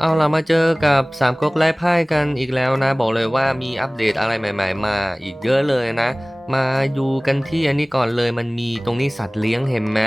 เอาล่ะมาเจอกับสามก๊กไล่ไพ่กันอีกแล้วนะ บอกเลยว่ามีอัปเดตอะไรใหม่ ๆ มาอีกเยอะเลยนะ มาดูกันที่อันนี้ก่อนเลยมันมีตรงนี้สัตว์เลี้ยงเห็นไหม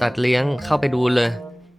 สัตว์เลี้ยงเข้าไปดูเลย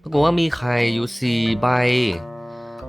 ปรากฏว่ามีไข่อยู่4ใบ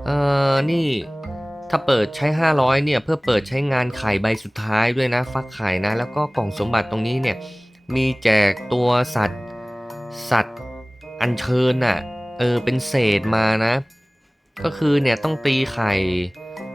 เอ่อนี่ถ้าเปิดใช้ 500 เนี่ยเพื่อเปิดใช้งานไข่ใบสุดท้ายด้วยนะ ฟักไข่นะ แล้วก็กล่องสมบัติตรงนี้เนี่ยมีแจกตัวสัตว์สัตว์อัญเชิญน่ะเออเป็นเศษมานะ ก็คือเนี่ยต้องตีไข่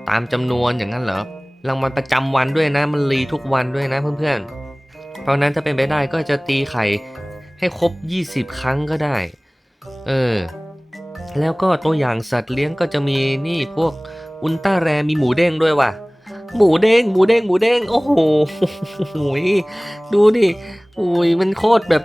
ตามจำนวนอย่างนั้นเหรอรางวัลประจำวันด้วยนะ มันรีทุกวันด้วยนะเพื่อนๆ เพราะนั้นถ้าเป็นไปได้ก็จะตีไข่ให้ครบ 20 ครั้งก็ได้ เออ แล้วก็ตัวอย่างสัตว์เลี้ยงก็จะมีนี่พวกอุลตร้าแรมีหมูเด้งด้วยว่ะ หมูเด้ง หมูเด้ง หมูเด้ง โอ้โหโอ้ยดูดิโอ้ยมันโคตรแบบ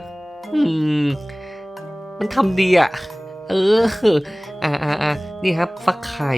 อืม มันทำดีอะ เออ อ่าอ่าอ่านี่ครับฟักไข่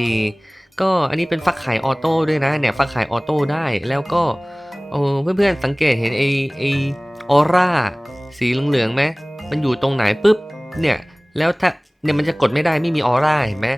ก็อันนี้เป็นฟักไข่ออโต้ด้วยนะเนี่ยฟักไข่ออโต้ได้แล้วก็เออเพื่อนๆสังเกตเห็นไอไอออร่าสีเหลืองๆไหมมันอยู่ตรงไหนปุ๊บเนี่ยแล้วถ้าเนี่ยมันจะกดไม่ได้ไม่มีออร่าเห็นไหม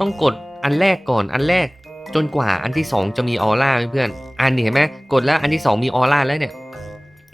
ต้องกดอันแรกก่อนอันแรกจนกว่าอันที่สองจะมีออร่าเพื่อนอันนี้เห็นไหมกดแล้วอันที่สองมีออร่าแล้วเนี่ย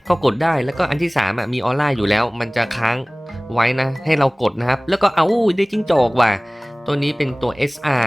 ก็กดได้แล้วก็อันที่สามอะมีออร่าอยู่แล้ว มันจะค้าง ไว้นะให้เรากดนะครับ แล้วก็เอาได้จิ้งจอกว่ะตัวนี้เป็นตัว SR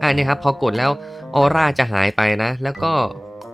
อ่านี่ครับพอกดแล้วออร่าจะหายไปนะ แล้วก็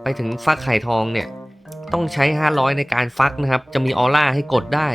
ไปถึงฟักไข่ทองเนี่ยต้องใช้ 500 ในการฟักนะครับ จะมีออร่าให้กดได้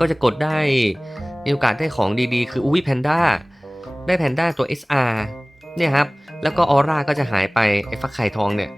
ก็จะกดได้มีโอกาสได้ของดีๆ คืออุ้ยแพนด้าได้แพนด้าตัว SR เนี่ยครับ แล้วก็ออร่าก็จะหายไปไอ้ฟักไข่ทองเนี่ย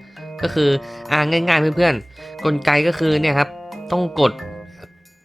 ก็คืออ่าง่ายๆเพื่อนๆกลไกก็คือเนี่ยครับ ต้องกด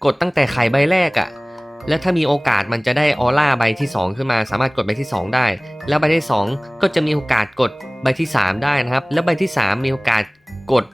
กดตั้งแต่ไข่ใบแรกอะ่ะ แล้วถ้ามีโอกาสมันจะได้ออร่าใบที่ 2 ขึ้นมา สามารถกดใบที่ 2 ได้ แล้วใบที่ 2 ก็จะมีโอกาสกดใบที่ 3 ได้นะครับ แล้วใบที่ 3 มีโอกาสกด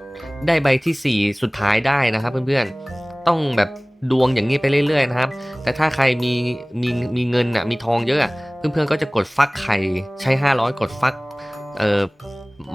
ได้ใบทีสี่ 4 สุดท้ายได้นะครับ เพื่อนๆ ต้องแบบดวงอย่างนี้ไปเรื่อยๆนะครับ แต่ถ้าใครมีมีมีเงินอะมีทองเยอะอะเพื่อนๆก็จะกดฟักไข่ใช้ 500 กดฟักเอ่อ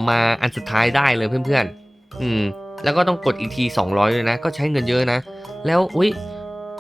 มาอันสุดท้ายได้เลยเพื่อนๆ อืม แล้วก็ต้องกดอีกที 200เลยนะ ก็ใช้เงินเยอะนะ แล้วอุ้ย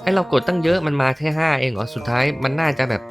ไอเรากดตั้งเยอะมันมาแค่ห้าเองเหรอสุดท้ายมันน่าจะแบบ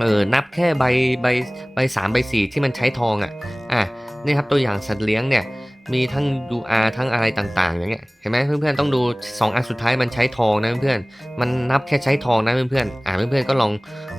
เออนับแค่ใบใบใบสามใบสี่ที่มันใช้ทองอะ่ะอะนี่ครับตัวอย่างสัตว์เลี้ยงเนี่ยมีทั้ง UR ทั้งอะไรต่างๆ อย่างเงี้ยเห็นไหมเพื่อนๆต้องดู 2 อันสุดท้ายมันใช้ทองนะเพื่อนๆมันนับแค่ใช้ทองนะเพื่อนๆอ่าเพื่อนๆก็ลอง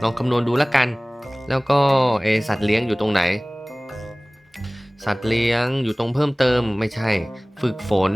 ลองคำนวณดูละกัน แล้วก็เอสัตว์เลี้ยงอยู่ตรงไหน สัตว์เลี้ยงอยู่ตรงเพิ่มเติมไม่ใช่ ฝึกฝน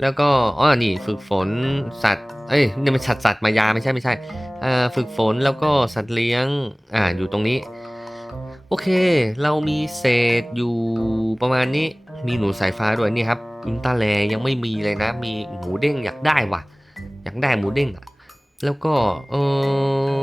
แล้วก็อ๋อนี่ฝึกฝนสัตว์เอ้ยนี่มันสัตว์สัตว์มายาไม่ใช่ไม่ใช่อ่าฝึกฝนแล้วก็สัตว์เลี้ยงอ่าอยู่ตรงนี้ โอเค เรามีเศษอยู่ประมาณนี้มีหนูสายฟ้าด้วยนี่ครับอินตาแลยังไม่มีเลยนะ มีหมูเด้งอยากได้ว่ะ อยากได้หมูเด้งอะแล้วก็เอ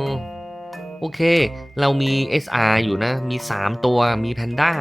อโอเค เรามี SR อยู่นะ มี 3 ตัวมีแพนด้า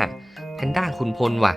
แพนด้าขุนพลว่ะ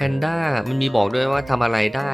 แพนด้ามันมีบอกด้วยว่าทำอะไรได้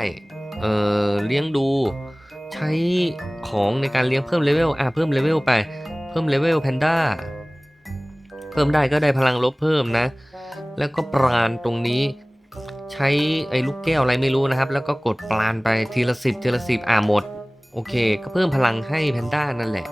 เออเลี้ยงดู ใช้ของในการเลี้ยงเพิ่มเลเวล อะเพิ่มเลเวลไป เพิ่มเลเวลแพนด้า เพิ่มได้ก็ได้พลังลบเพิ่มนะ แล้วก็ปราณตรงนี้ ใช้ไอ้ลูกแก้วอะไรไม่รู้นะครับ แล้วก็กดปราณไปทีละสิบทีละสิบอ่าหมด โอเค ก็เพิ่มพลังให้แพนด้านั่นแหละ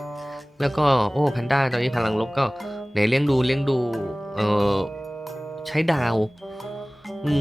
แล้วก็โอ้แพนด้าตอนนี้พลังลบก็ไหนเลี้ยงดูเลี้ยงดู เออใช้ดาว อื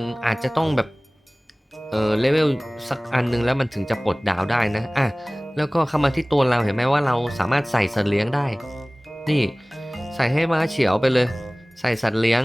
มอาจจะต้องแบบเออเลเวลสักอันนึงแล้วมันถึงจะปลดดาวได้นะอะแล้วก็เข้ามาที่ตัวเราเห็นไหมว่าเราสามารถใส่สัตว์เลี้ยงได้ นี่ใส่ให้ม้าเฉียวไปเลย ใส่สัตว์เลี้ยง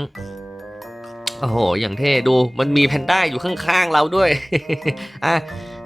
โอ้โห อย่างเท่ดู มันมีแพนด้าอยู่ข้างๆเราด้วย อะ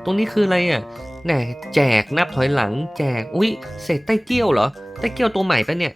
ตรงนี้คืออะไรอะแหนแจกนับถอยหลัง แจก อุ้ยเศษไต้เกี้ยวเหรอไต้เกี้ยวตัวใหม่ปะเนี่ย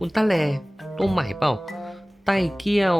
อุลตร้าแลตัวใหม่เปล่าไต้เกี้ยว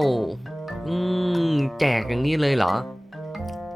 อืม แจกอย่างนี้เลยเหรอ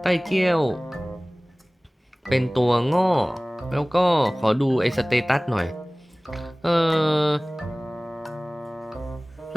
ไต้เกี้ยว เป็นตัวง่อ แล้วก็ขอดูไอ้สเตตัสหน่อย เออ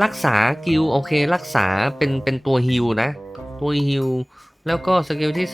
รักษากิลโอเค รักษาเป็นเป็นตัวฮิลนะ ตัวฮิลแล้วก็สกิลที่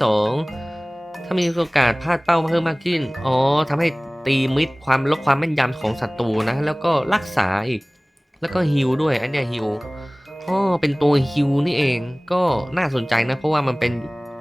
2 ถ้ามีโอกาสพลาดเป้าเพิ่มมากขึ้น อ๋อทำให้ตีมิดความลดความแม่นยำของศัตรูนะ แล้วก็รักษาอีก แล้วก็ฮิลด้วย อันเนี้ยฮิล อ๋อเป็นตัวฮิวนี่เอง ก็น่าสนใจนะ เพราะว่ามันเป็น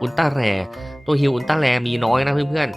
อุลตร้าแรตัวฮิวอุลตร้าแรมีน้อยนะเพื่อน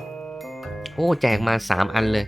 ๆ โอ้แจกมา 3 อันเลย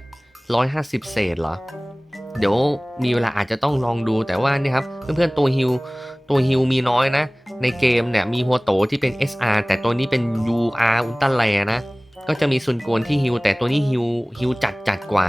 150 เศษเหรอ เดี๋ยวมีเวลาอาจจะต้องลองดูแต่ว่านี่ครับ เพื่อนๆ ตัวฮิวตัวฮิวมีน้อยนะ ในเกมเนี่ยมีหัวโตที่เป็น SR แต่ตัวนี้เป็น UR อุลตร้าแลนะ ก็จะมีซุนกวนที่ฮิวแต่ตัวนี้ฮิวฮิวจัดจัดกว่า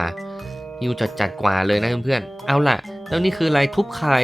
ฮิวจัดจัดกว่าเลยนะเพื่อนๆ เอาล่ะ แล้วนี่คืออะไรทุบไข่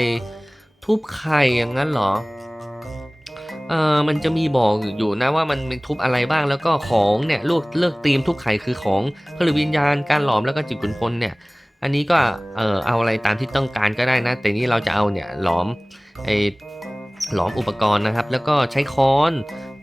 ทุบไข่อย่างนั้นเหรอ เออมันจะมีบอกอยู่นะว่ามันเป็นทุบอะไรบ้างแล้วก็ของเนี่ยเลือกเลือกธีมทุบไข่คือของผลิตวิญญาณการหลอมแล้วก็จิตขุนพลเนี่ย อันนี้ก็เออเอาอะไรตามที่ต้องการก็ได้นะ แต่นี่เราจะเอาเนี่ยหลอมไอหลอมอุปกรณ์นะครับ แล้วก็ใช้ค้อน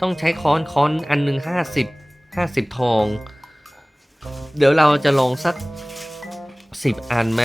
ต้องใช้ค้อนค้อนอันหนึ่งห้าสิบห้าสิบทอง เดี๋ยวเราจะลองสักสิบอันไหม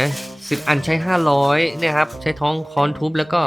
สิบอันใช้ห้าร้อยเนี่ยครับใช้ท้องค้อนทุบแล้วก็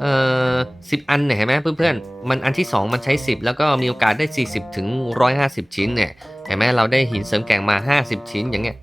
เอ่อสิบอันเนี่ยเห็นไหมเพื่อนๆมันอันที่สองมันใช้สิบแล้วก็มีโอกาสได้สี่สิบถึงร้อยห้าสิบชิ้นเนี่ยเห็นไหมเราได้หินเสริมแกงมาห้าสิบชิ้นอย่างเงี้ย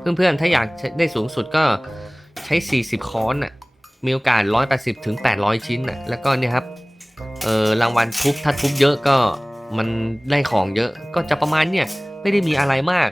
เพื่อนๆถ้าอยากได้สูงสุดก็ใช้ 40 ค้อนน่ะมีโอกาส 180 ถึง 800 ชิ้นน่ะแล้วก็เนี่ยครับเออรางวัลทุบถ้าทุบเยอะก็มันได้ของเยอะก็จะประมาณเนี่ยไม่ได้มีอะไรมาก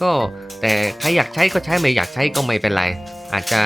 ก็แต่ใครอยากใช้ก็ใช้ไม่อยากใช้ก็ไม่เป็นไร อาจจะ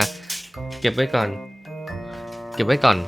เก็บไว้ก่อน เก็บไว้ก่อน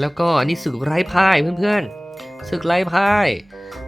แล้วก็อันนี้ศึกไร้พ่ายเพื่อนๆศึกไร้พ่าย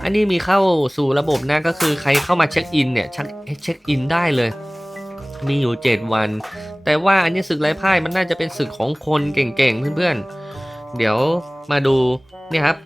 อันนี้มีเข้าสู่ระบบนะก็คือใครเข้ามาเช็คอินเนี่ยเช็คเช็คอินได้เลย มีอยู่ 7 วัน แต่ว่าอันนี้ศึกไร้พ่ายมันน่าจะเป็นศึกของคนเก่งๆเพื่อนๆ เดี๋ยวมาดูเนี่ยครับ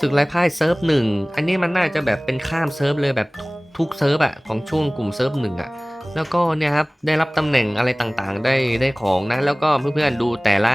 ศึกไร้พ่ายเซิร์ฟหนึ่งอันนี้มันน่าจะแบบเป็นข้ามเซิร์ฟเลยแบบ ทุกเซิร์ฟอะของช่วงกลุ่มเซิร์ฟหนึ่งอะแล้วก็เนี่ยครับได้รับตำแหน่งอะไรต่างๆ ได้ได้ของนะ แล้วก็เพื่อนๆดูแต่ละ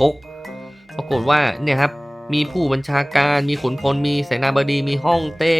ก๊กปรากฏว่าเนี่ยครับมีผู้บัญชาการมีขุนพลมีเสนาบดีมีห้องเต้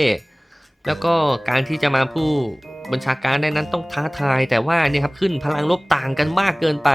แล้วก็การที่จะมาผู้บัญชาการได้นั้นต้องท้าทาย แต่ว่าเนี่ยครับขึ้นพลังลบต่างกันมากเกินไป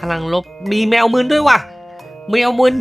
พลังลบมีแมวมึนด้วยว่ะแมวมึน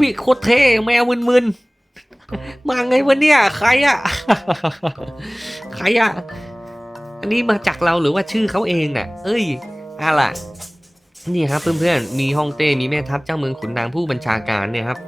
วิโคตรเท่แมวมึนมึน มาไงวะเนี่ย ใครอะใครอะอันนี้มาจากเราหรือว่าชื่อเขาเองน่ะเอ้ยอะไรล่ะ นี่ครับเพื่อนๆ มีฮ่องเต้มีแม่ทัพเจ้าเมืองขุนนางผู้บัญชาการเนี่ยครับ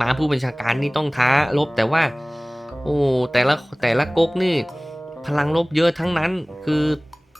มาผู้บัญชาการนี่ต้องท้าลบแต่ว่า โอ้แต่ละแต่ละก๊กนี่ พลังลบเยอะทั้งนั้น คือ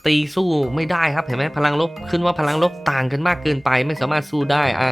ตีสู้ไม่ได้ครับเห็นไหมพลังลบขึ้นว่าพลังลบต่างกันมากเกินไปไม่สามารถสู้ได้อะ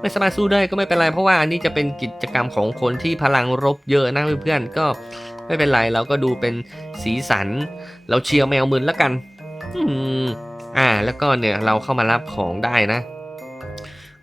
ไม่สามารถสู้ได้ก็ไม่เป็นไรเพราะว่าอันนี้จะเป็นกิจกรรมของคนที่พลังลบเยอะนะเพื่อนๆก็ไม่เป็นไรเราก็ดูเป็นสีสัน เราเชียร์แมวมึนแล้วกันอืมอ่า แล้วก็เนี่ยเราเข้ามารับของได้นะ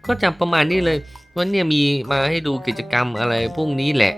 ก็จะประมาณนี้เลยวันเนี่ยมีมาให้ดูกิจกรรมอะไรพวกนี้แหละ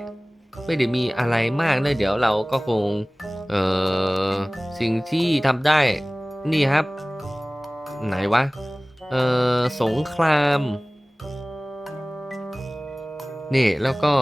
ไม่ได้มีอะไรมากเลยเดี๋ยวเราก็คงเอ่อสิ่งที่ทำได้นี่ครับ ไหนวะเอ่อสงคราม นี่แล้วก็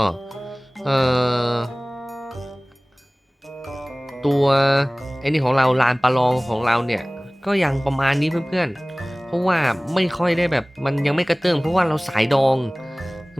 เอ่อ ตัวไอ้นี่ของเราลานประลองของเราเนี่ย ก็ยังประมาณนี้เพื่อนๆ เพราะว่าไม่ค่อยได้แบบมันยังไม่กระเตื้องเพราะว่าเราสายดอง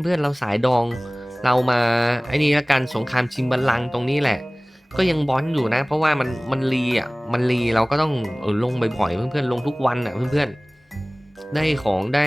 เพื่อนๆเราสายดอง เรามาไอ้นี่ละกันสงครามชิงบัลลังก์ตรงนี้แหละ ก็ยังบอลอยู่นะ เพราะว่ามันมันรีอะมันรีเราก็ต้องเออลงบ่อยๆเพื่อนๆลงทุกวันอะเพื่อนๆได้ของได้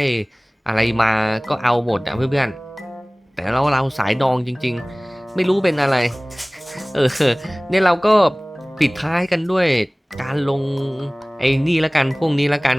อะไรมาก็เอาหมดอะเพื่อนๆ แต่เราเราสายดองจริง ๆ ไม่รู้เป็นอะไร เออเนี่ยเราก็ปิดท้ายกันด้วยการลงไอ้นี่ละกันพวกนี้ละกัน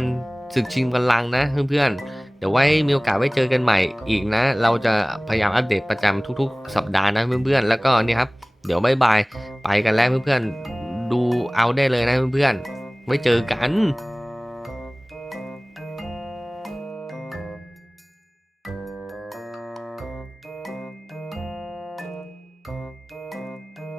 ศึกชิงบัลลังนะเพื่อนๆ เดี๋ยวไว้มีโอกาสไว้เจอกันใหม่อีกนะ เราจะพยายามอัปเดตประจำทุก ๆ สัปดาห์นะเพื่อนๆ แล้วก็นี่ครับ เดี๋ยวบายบายไปกันแล้วเพื่อนๆ ดูเอาได้เลยนะเพื่อนๆ ไว้เจอกัน